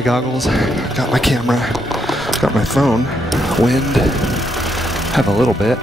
my goggles. Got my camera. Got my phone. Wind. Have a little bit.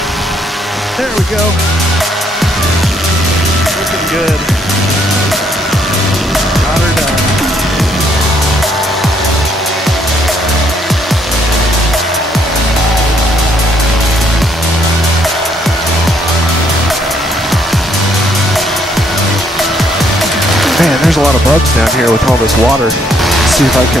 A lot of bugs down here with all this water. Let's see if I can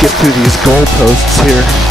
get through these goalposts here.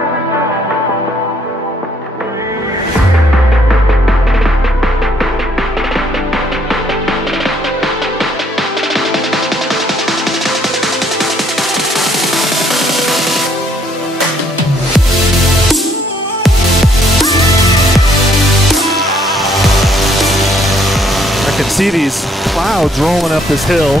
See these clouds rolling up this hill,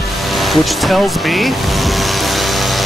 which tells me,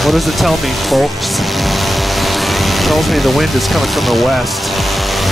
what does it tell me, folks? It tells me the wind is coming from the west,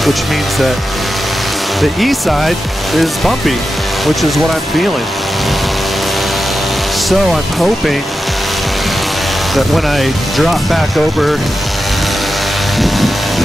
which means that the east side is bumpy, which is what I'm feeling. So I'm hoping that when I drop back over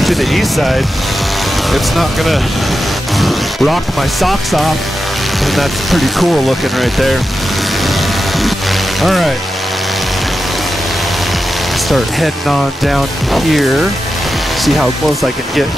to the east side, it's not gonna rock my socks off and that's pretty cool looking right there. All right. Start heading on down here. See how close I can get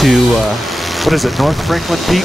to, uh, what is it, North Franklin Peak?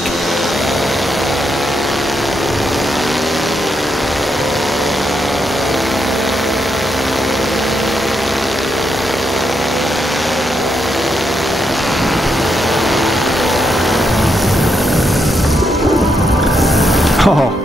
Oh,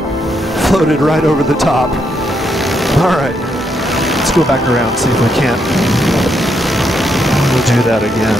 floated right over the top. All right, let's go back around, see if we can't. We'll do that again.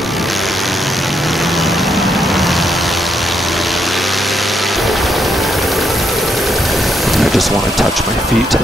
I just want to touch my feet.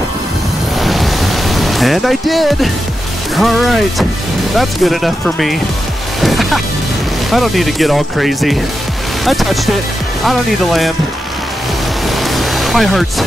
And I did! All right, that's good enough for me. I don't need to get all crazy. I touched it. I don't need to land. My heart's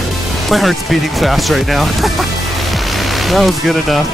my heart's beating fast right now. that was good enough.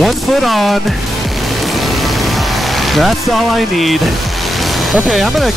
One foot on. That's all I need. Okay, I'm gonna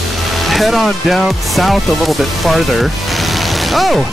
head on down south a little bit farther. Oh,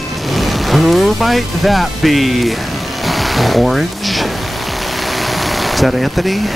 who might that be? Orange. Is that Anthony?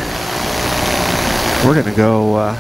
We're gonna go uh,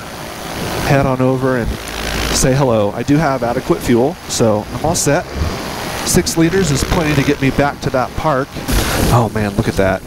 head on over and say hello. I do have adequate fuel, so I'm all set. Six liters is plenty to get me back to that park. Oh man, look at that.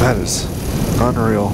That is unreal.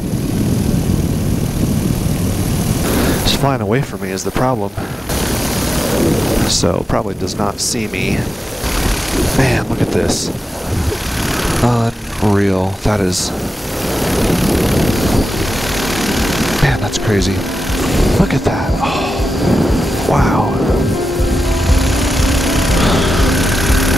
It's flying away from me is the problem. So probably does not see me. Man, look at this. Unreal. That is Man, that's crazy. Look at that. Oh, wow.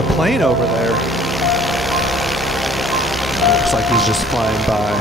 A plane over there. Looks like he's just flying by.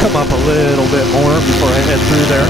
Come up a little bit more before I head through there.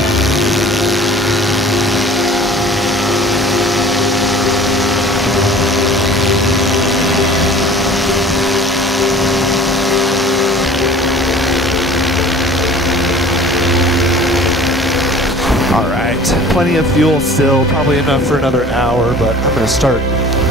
All right, plenty of fuel still, probably enough for another hour, but I'm gonna start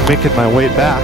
making my way back.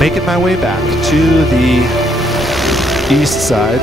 Making my way back to the east side.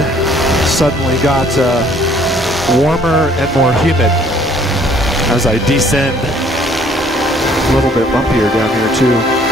Suddenly got uh, warmer and more humid as I descend. A little bit bumpier down here too.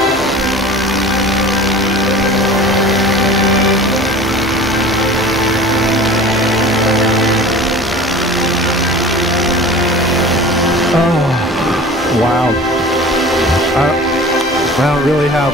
Don't really have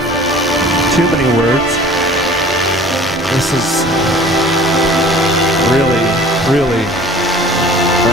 too many words. This is really, really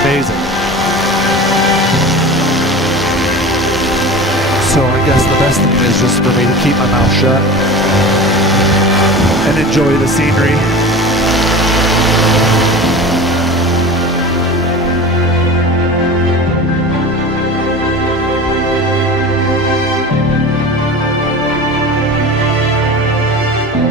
amazing. So I guess the best thing is just for me to keep my mouth shut and enjoy the scenery.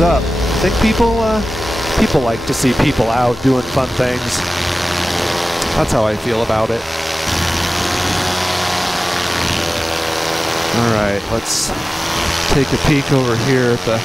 Up. I think people uh, people like to see people out doing fun things. That's how I feel about it. All right, let's take a peek over here at the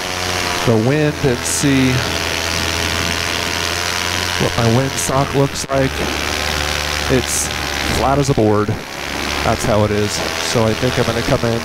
the wind and see what my windsock looks like. It's flat as a board. That's how it is. So I think I'm going to come in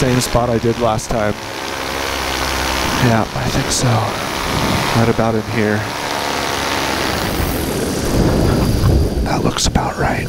same spot I did last time. Yeah, I think so. Right about in here. That looks about right.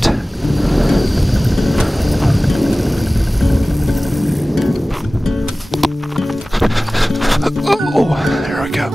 Oh, there we go.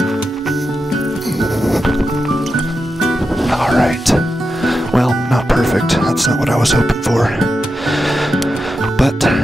All right. Well, not perfect. That's not what I was hoping for. But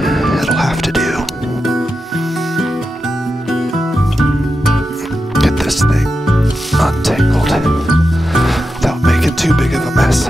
too big of a mess.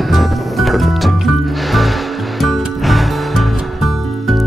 Perfect.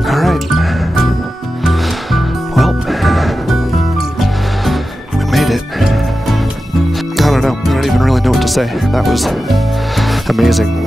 All right. Well, we made it. I don't know. I don't even really know what to say. That was amazing.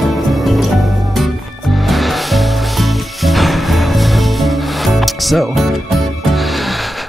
So,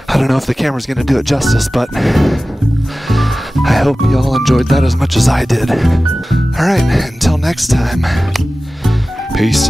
I don't know if the camera's going to do it justice, but I hope y'all enjoyed that as much as I did. All right, until next time, peace.